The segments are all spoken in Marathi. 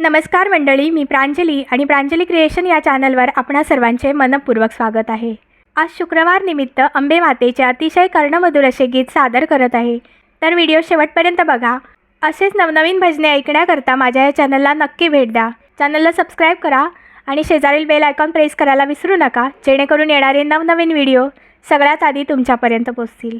नमस्कार मंडळी मी प्रांजली आणि प्रांजली क्रिएशन या चॅनलवर आपणा सर्वांचे मनपूर्वक स्वागत आहे. आज शुक्रवार निमित्त अंबे मातेचे अतिशय कर्णमधुर असे गीत सादर करत आहे. तर व्हिडिओ शेवटपर्यंत बघा. असेच नवनवीन भजने ऐकण्याकरता माझ्या या चॅनलला नक्की भेट द्या. चॅनलला सबस्क्राईब करा आणि शेजारील बेल आयकॉन प्रेस करायला विसरू नका जेणेकरून येणारे नवनवीन व्हिडिओ सगळ्यात आधी तुमच्यापर्यंत पोचतील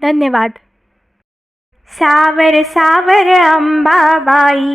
धन्यवाद. सावर सावर अंबाबाई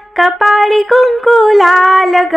कपाळी कुंकू लाल ग.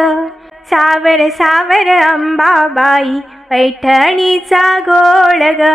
सावर सावर अंबाबाई पैठणीचा घोळ ग.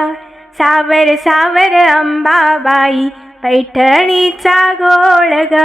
सावर सावर अंबाबाई पैठणीचा घोळ ग.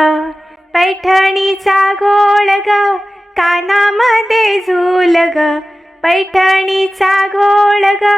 पैठणीचा घोळ ग कानामध्ये झूल ग. पैठणीचा घोळ ग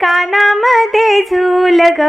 कानामध्ये झूल ग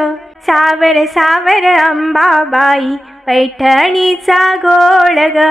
सावर सावर अंबाबाई पैठणीचा घोळ ग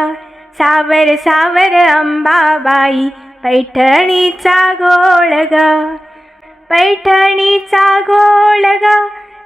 सावर सावर अंबाबाई पैठणीचा घोळ ग पैठणीचा घोळ ग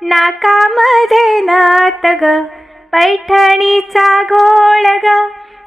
नाकामध्ये नात ग पैठणीचा घोळ ग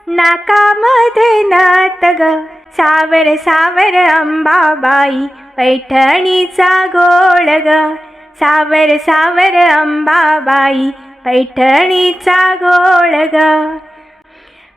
नाकामध्ये नात ग. सावर सावर अंबाबाई पैठणीचा घोळ ग. सावर सावर अंबाबाई पैठणीचा गोळ ग.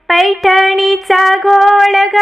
पैठणीचा गोळ ग.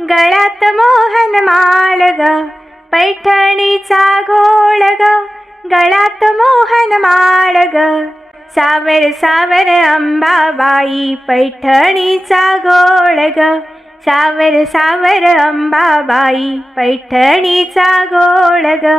गळ्यात मोहन माळ ग. पैठणीचा गोळ ग. गळ्यात मोहन माळ ग. सावर सावर अंबाबाई पैठणीचा घोळ ग. सावर सावर अंबाबाई पैठणीचा घोळ ग.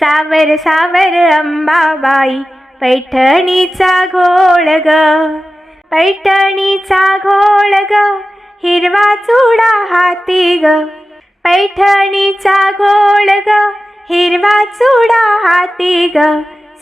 सावर सावर अंबाबाई पैठणीचा घोळ ग. पैठणीचा घोळ ग हिरवा चुडा हाती ग. पैठणीचा घोळ ग हिरवा चुडा हाती ग.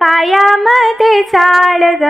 पायामध्ये चाळ ग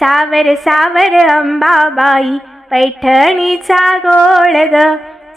सावर सावर अंबाबाई पैठणीचा गोळ ग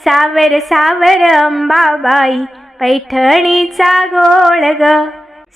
सावर सावर अंबाबाई पैठणीचा गोळ ग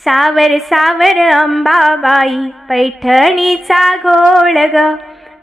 सावर सावर अंबाबाई पैठणीचा गोळ ग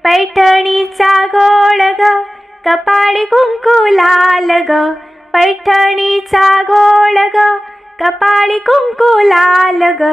पैठणीचा गोळ ग कपाळी कुंकू लाल ग पैठणीचा गोळ ग कपाळी कुंकू लाल ग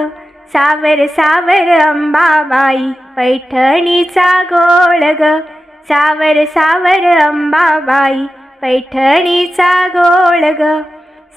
सावर सावर अंबाबाई पैठणीचा घोळ ग. सावर सावर अंबाबाई पैठणीचा घोळ ग.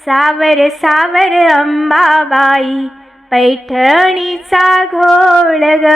सावर सावर अंबाबाई पैठणीचा घोळ ग.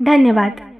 धन्यवाद.